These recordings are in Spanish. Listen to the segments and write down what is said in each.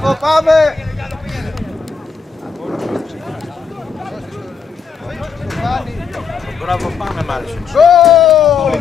Bravo, Pavel! Μπράβο, πάμε Μάλισον. Γκολ!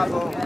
Μπράβο,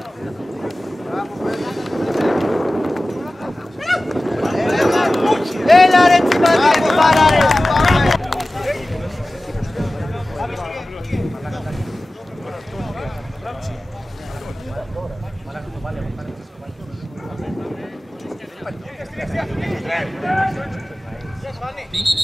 Έλα ρε τσιμπάνια την παρά ρε.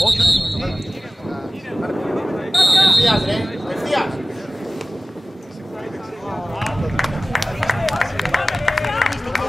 Όχι, όχι. Ευθείας ρε, ευθείας.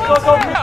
Go, go, go.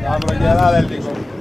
Dobro, ya dale el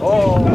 Oh.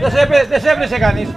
De sempre, de sempre se canis.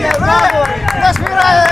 Let's Bravo! Respira!